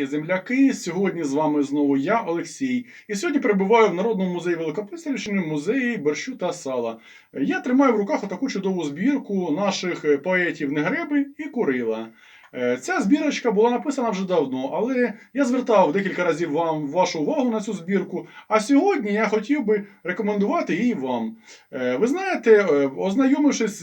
Земляки, сьогодні з вами знову я, Олексій. І сьогодні перебуваю в Народному музеї Великописарівщини, музеї борщу та сала. Я тримаю в руках отаку чудову збірку наших е, поетів Негреби і Курила. Е, Ця збірочка була написана вже давно, але я звертав декілька разів вам вашу увагу на цю збірку. А сьогодні я хотів би рекомендувати її вам. Е, Ви знаєте, ознайомившись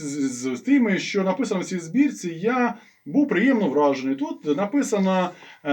з тими, що написано в цій збірці, я був приємно вражений. Тут написано е,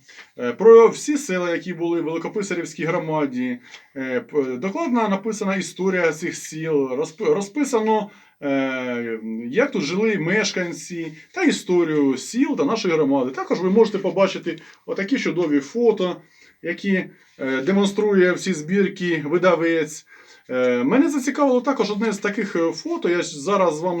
е, про всі села, які були в Великописарівській громаді. Е, докладно написана історія цих сіл, розп- розписано, е, як тут жили мешканці, та історію сіл та нашої громади. Також ви можете побачити отакі чудові фото, які е, демонструє всі збірки видавець. Е, Мене зацікавило також одне з таких е, фото, я зараз вам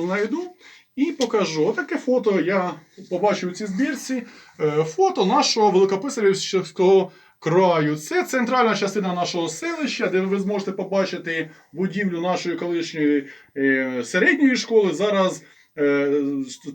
знайду. І покажу. таке фото я побачив у цій збірці. Е, Фото нашого Великописарівського краю. Це центральна частина нашого селища, де ви зможете побачити будівлю нашої колишньої е, середньої школи, зараз е,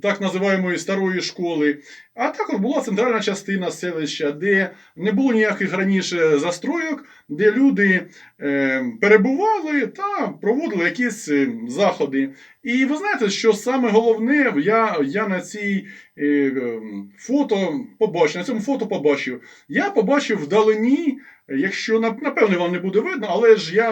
так називаємої старої школи. А також була центральна частина селища, де не було ніяких раніше застройок, де люди е, перебували та проводили якісь е, заходи. І ви знаєте, що саме головне, я, я на цій е, е, фото побачив, на цьому фото побачив. Я побачив вдалині, якщо нап- напевне вам не буде видно, але ж я,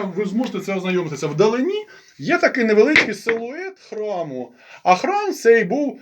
ви зможете це ознайомитися. Вдалині є такий невеличкий силует храму. А храм цей був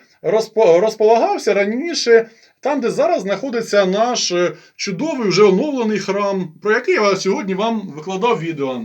розполагався раніше там, де зараз знаходиться наш е, чудовий вже оновлений храм, про який я сьогодні вам викладав відео.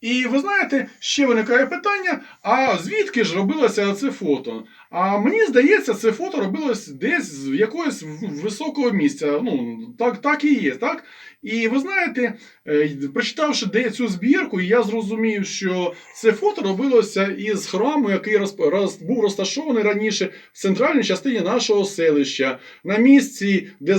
І ви знаєте, ще виникає питання: а звідки ж робилося це фото? А мені здається, це фото робилось десь з якогось високого місця. Ну, так, так і є, так? І ви знаєте, е, прочитавши де цю збірку, я зрозумів, що це фото робилося із храму, який розп- роз- був розташований раніше в центральній частині нашого селища, на місці, де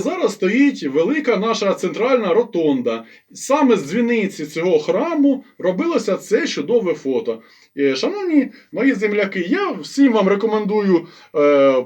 зараз стоїть велика наша центральна ротонда. Саме з дзвіниці цього храму робилося це чудове фото. Е, Шановні мої земляки, я всім вам рекомендую е,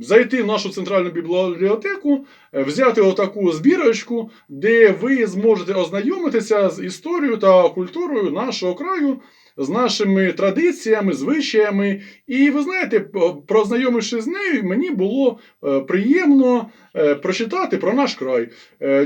зайти в нашу центральну бібліотеку, е, взяти отаку збірочку, де ви зможете ознайомитися з історією та культурою нашого краю, з нашими традиціями, звичаями. І ви знаєте, прознайомившись з нею, мені було е, приємно е, прочитати про наш край.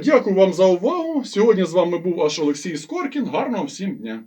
Дякую вам за увагу. Сьогодні з вами був аж Олексій Скоркін. Гарного всім дня!